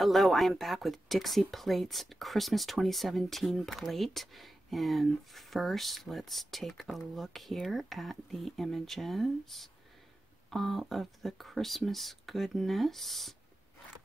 Hello, I am back with Dixie Plates Christmas 2017 plate. And first, let's take a look here at the images. All of the Christmas goodness.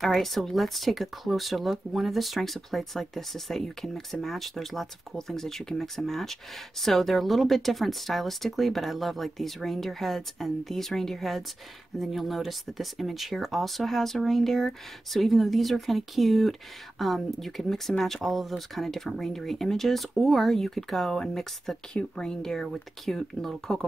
All right, so let's take a closer look. One of the strengths of plates like this is that you can mix and match. There's lots of cool things that you can mix and match. So they're a little bit different stylistically, but I love like these reindeer heads and these reindeer heads. And then you'll notice that this image here also has a reindeer. So even though these are kind of cute, um, you could mix and match all of those kind of different reindeer images, or you could go and mix the cute reindeer with the cute little cocoa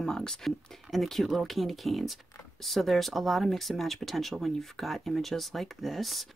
mugs and the cute little candy canes. So there's a lot of mix and match potential when you've got images like this.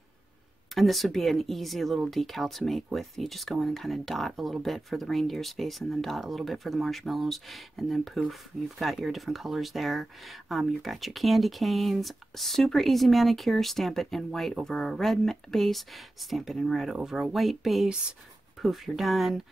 And this would be an easy little decal to make with, you just go in and kind of dot a little bit for the reindeer's face and then dot a little bit for the marshmallows and then poof, you've got your different colors there. Um, you've got your candy canes, super easy manicure, stamp it in white over a red base, stamp it in red over a white base, poof, you're done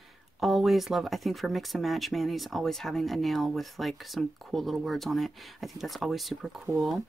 always love, I think for mix and match manis, always having a nail with like some cool little words on it. I think that's always super cool.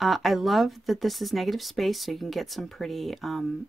Uh, I love that this is negative space so you can get some pretty um,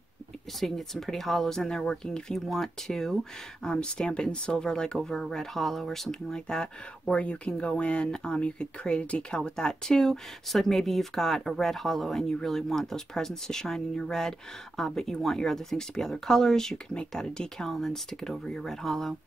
so you can get some pretty holos in there working if you want to um, stamp it in silver like over a red holo or something like that or you can go in um, you could create a decal with that too so like maybe you've got a red holo and you really want those presents to shine in your red uh, but you want your other things to be other colors you can make that a decal and then stick it over your red holo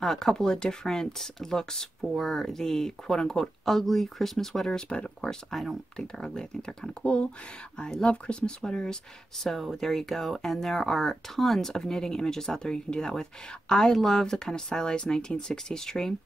a couple of different looks for the quote-unquote ugly Christmas sweaters, but of course I don't think they're ugly. I think they're kind of cool. I love Christmas sweaters, so there you go. And there are tons of knitting images out there you can do that with. I love the kind of stylized 1960s tree.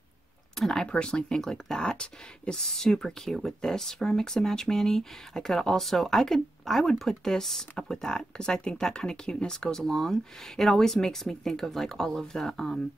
And I personally think like that is super cute with this for a mix and match mani. I could also, I could, I would put this up with that because I think that kind of cuteness goes along. It always makes me think of like all of the, um,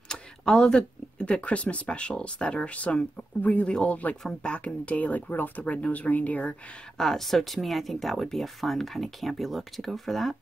all of the, the Christmas specials that are some really old, like from back in the day, like Rudolph the Red-Nosed Reindeer. Uh, so to me, I think that would be a fun kind of campy look to go for that.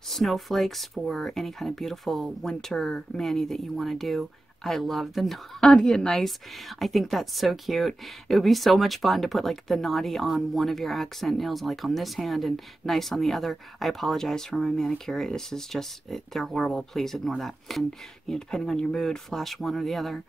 Snowflakes for any kind of beautiful winter mani that you want to do I love the naughty and nice. I think that's so cute. It would be so much fun to put like the naughty on one of your accent nails, like on this hand and nice on the other. I apologize for my manicure. This is just, they're horrible. Please ignore that. And, you know, depending on your mood, flash one or the other.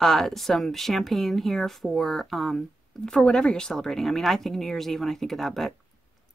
Uh, some champagne here for, um, for whatever you're celebrating. I mean, I think New Year's Eve when I think of that, but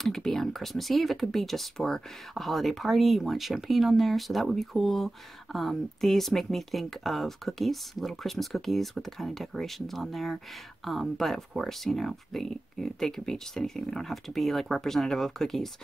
it could be on Christmas Eve. It could be just for a holiday party. You want champagne on there, so that would be cool. Um, these make me think of cookies, little Christmas cookies with the kind of decorations on there. Um, but of course, you know, they, they could be just anything. They don't have to be like representative of cookies.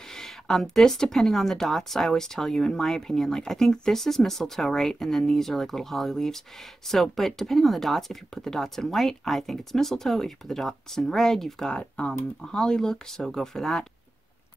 Um, this, depending on the dots, I always tell you, in my opinion, like I think this is mistletoe, right? And then these are like little holly leaves. So, but depending on the dots, if you put the dots in white, I think it's mistletoe. If you put the dots in red, you've got um, a holly look, so go for that.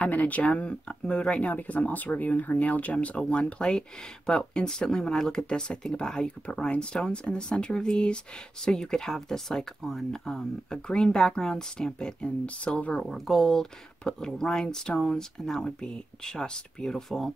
I'm in a gem mood right now because I'm also reviewing her Nail Gems 01 plate. But instantly when I look at this, I think about how you could put rhinestones in the center of these. So you could have this like on um, a green background, stamp it in silver or gold, put little rhinestones, and that would be just beautiful.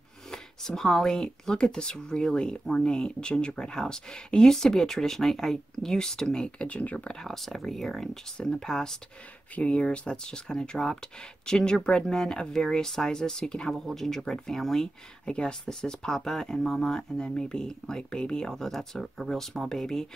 Some holly. Look at this really ornate gingerbread house. It used to be a tradition. I, I used to make a gingerbread house every year, and just in the past few years, that's just kind of dropped. Gingerbread men of various sizes, so you can have a whole gingerbread family. I guess this is Papa and Mama, and then maybe like baby, although that's a, a real small baby.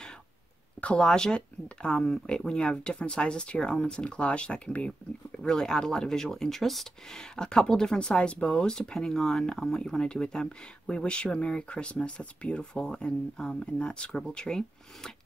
Collage it, um, it, when you have different sizes to your elements in collage that can be really add a lot of visual interest. A couple different size bows depending on um, what you want to do with them. We wish you a merry christmas. That's beautiful in um, in that scribble tree.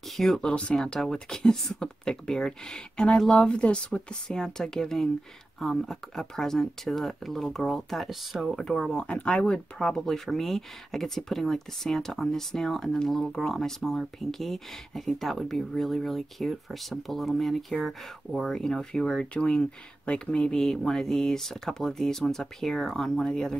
Cute little santa with his little thick beard. And i love this with the santa giving um, a, a, present to the little girl. That is so adorable. And I would probably, for me, I could see putting like the Santa on this nail and then the little girl on my smaller pinky. I think that would be really, really cute for a simple little manicure. Or, you know, if you were doing like maybe one of these, a couple of these ones up here on one of the other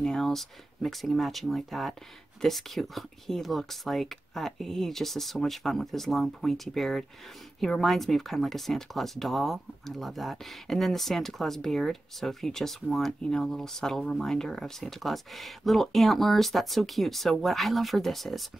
nails, mixing and matching like that. this cute. He looks like uh, he just is so much fun with his long pointy beard. He reminds me of kind of like a Santa Claus doll. I love that. And then the Santa Claus beard. So if you just want, you know, a little subtle reminder of Santa Claus, little antlers. That's so cute. So what I love for this is,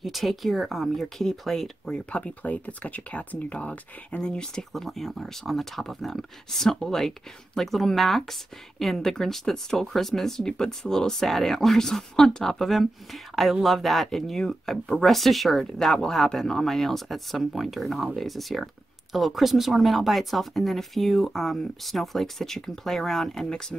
you take your um, your kitty plate or your puppy plate that's got your cats and your dogs, and then you stick little antlers on the top of them. So like like little Max in The Grinch That Stole Christmas, and he puts the little sad antlers on top of him. I love that, and you uh, rest assured that will happen on my nails at some point during the holidays this year. A little Christmas ornament all by itself, and then a few um, snowflakes that you can play around and mix and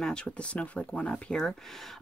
match with the snowflake one up here,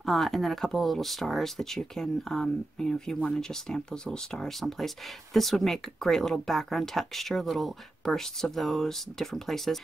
uh, and then a couple of little stars that you can, um, you know, if you want to just stamp those little stars someplace. This would make great little background texture, little bursts of those different places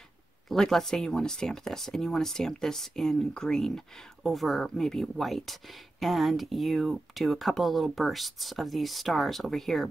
like let's say you want to stamp this and you want to stamp this in green over maybe white and you do a couple of little bursts of these stars over here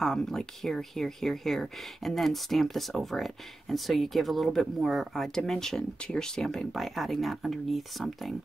um, like here, here, here, here, and then stamp this over it. And so you give a little bit more uh, dimension to your stamping by adding that underneath something.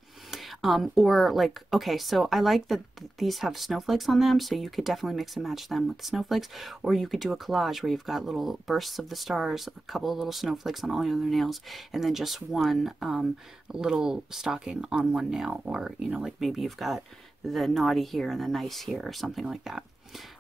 Um, or like, okay, so I like that these have snowflakes on them, so you could definitely mix and match them with snowflakes. Or you could do a collage where you've got little bursts of the stars, a couple of little snowflakes on all your other nails, and then just one um, little stocking on one nail. Or, you know, like maybe you've got the naughty here and the nice here or something like that.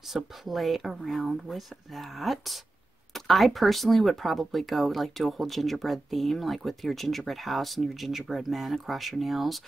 So play around with that. I personally would probably go like do a whole gingerbread theme, like with your gingerbread house and your gingerbread men across your nails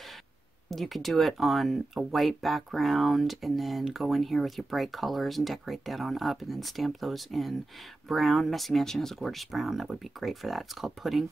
you could do it on a white background and then go in here with your bright colors and decorate that on up and then stamp those in brown. Messy Mansion has a gorgeous brown that would be great for that. It's called Pudding.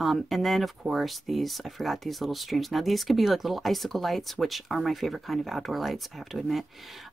Um, and then, of course, these, I forgot these little streams. Now, these could be like little icicle lights, which are my favorite kind of outdoor lights, I have to admit.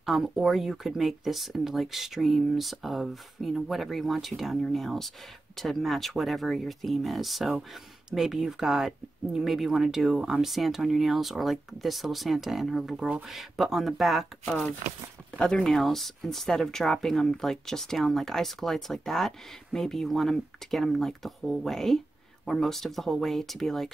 Um, or you could make this into like streams of, you know, whatever you want to down your nails to match whatever your theme is. So maybe you've got you maybe you want to do um, Santa on your nails or like this little Santa and her little girl but on the back of other nails instead of dropping them like just down like icicle lights like that maybe you want them to get them like the whole way or most of the whole way to be like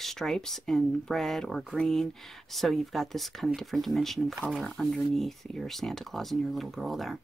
stripes in red or green. So you've got this kind of different dimension and color underneath your Santa Claus and your little girl there.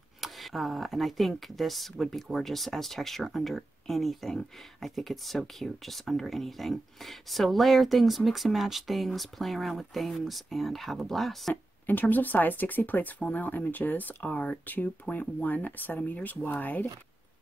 Uh, and I think this would be gorgeous as texture under anything. I think it's so cute just under anything. So layer things, mix and match things, play around with things, and have a blast. In terms of size, Dixie Plates full nail images are 2.1 centimeters wide.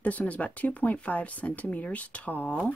This one is about 2.5 centimeters tall.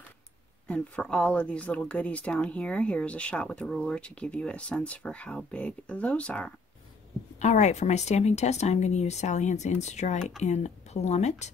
And for all of these little goodies down here, here's a shot with a ruler to give you a sense for how big those are. All right, for my stamping test, I'm going to use Sally Hansen Insta-Dri in Plummet.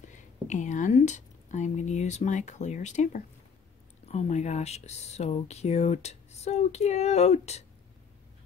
And I'm going to use my clear stamper. Oh my gosh, so cute. So cute.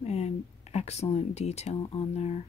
And excellent detail on there.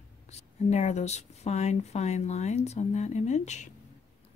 And there are those fine, fine lines on that image.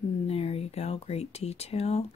And there you go, great detail.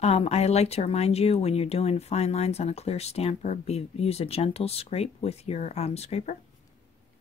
Um, I like to remind you when you're doing fine lines on a clear stamper, be, use a gentle scrape with your um, scraper.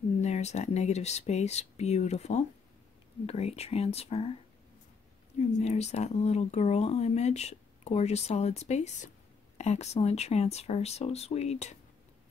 And there's that negative space, beautiful. Great transfer. And there's that little girl image. Gorgeous solid space. Excellent transfer. So sweet.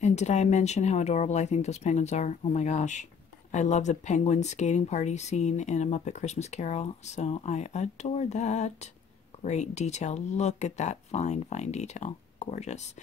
And did I mention how adorable I think those penguins are? Oh my gosh. I love the penguin skating party scene in A Muppet Christmas Carol. So I adore that. Great detail. Look at that fine, fine detail. Gorgeous.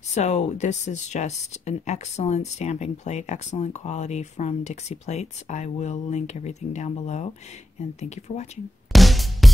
So this is just an excellent stamping plate, excellent quality from Dixie Plates. I will link everything down below. And thank you for watching.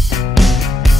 Thank you.